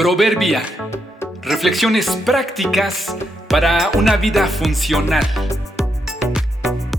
Proverbia. Reflexiones prácticas para una vida funcional.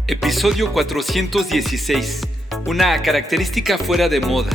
Episodio 416. Una característica fuera de moda.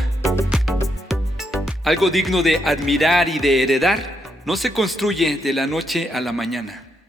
Algo digno de admirar y de heredar no se construye de la noche a la mañana.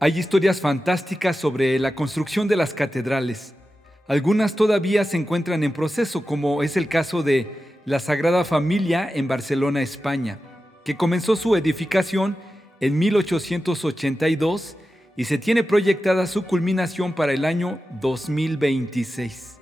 Hay historias fantásticas sobre la construcción de las catedrales. Algunas todavía se encuentran en proceso, como es el caso de la Sagrada Familia en Barcelona, España, que comenzó su edificación en 1882 y se tiene proyectada su culminación para el año 2026.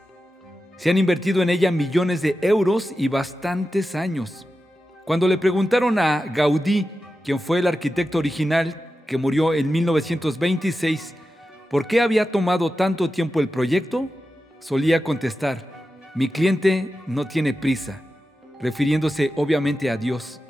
Se han invertido en ella millones de euros y bastantes años. Cuando le preguntaron a Gaudí, quien fue el arquitecto original que murió en 1926, por qué había tomado tanto tiempo el proyecto, solía contestar, mi cliente no tiene prisa refiriéndose obviamente a Dios.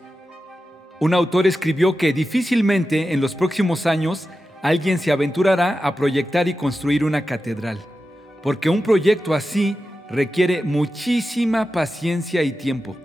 Un autor escribió que difícilmente en los próximos años alguien se aventurará a proyectar y construir una catedral, porque un proyecto así requiere muchísima paciencia y tiempo.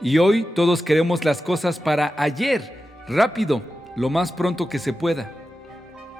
Y hoy todos queremos las cosas para ayer, rápido, lo más pronto que se pueda.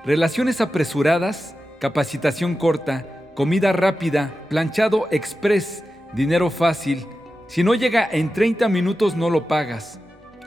Relaciones apresuradas, capacitación corta, comida rápida, planchado express, dinero fácil, si no llega en 30 minutos no lo pagas.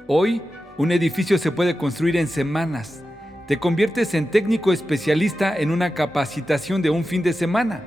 Hoy un edificio se puede construir en semanas. Te conviertes en técnico especialista en una capacitación de un fin de semana.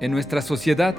En nuestra sociedad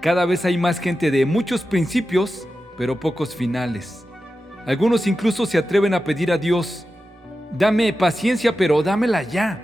cada vez hay más gente de muchos principios, pero pocos finales. Algunos incluso se atreven a pedir a Dios, dame paciencia, pero dámela ya.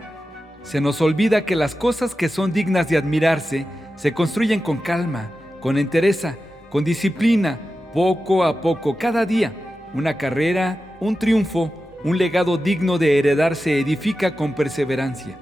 Se nos olvida que las cosas que son dignas de admirarse se construyen con calma, con entereza, con disciplina, poco a poco, cada día. Una carrera, un triunfo, un legado digno de heredar se edifica con perseverancia.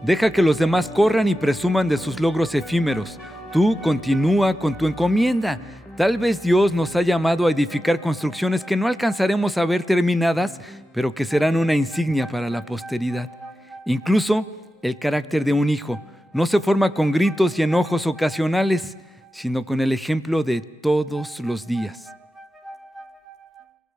Deja que los demás corran y presuman de sus logros efímeros. Tú continúa con tu encomienda. Tal vez Dios nos ha llamado a edificar construcciones que no alcanzaremos a ver terminadas, pero que serán una insignia para la posteridad. Incluso el carácter de un hijo no se forma con gritos y enojos ocasionales, sino con el ejemplo de todos los días.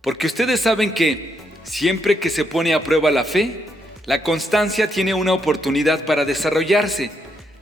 Porque ustedes saben que siempre que se pone a prueba la fe, la constancia tiene una oportunidad para desarrollarse.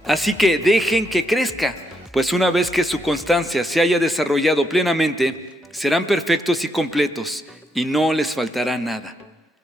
Así que dejen que crezca, pues una vez que su constancia se haya desarrollado plenamente, serán perfectos y completos y no les faltará nada.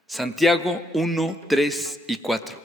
Santiago 1, 3 y 4.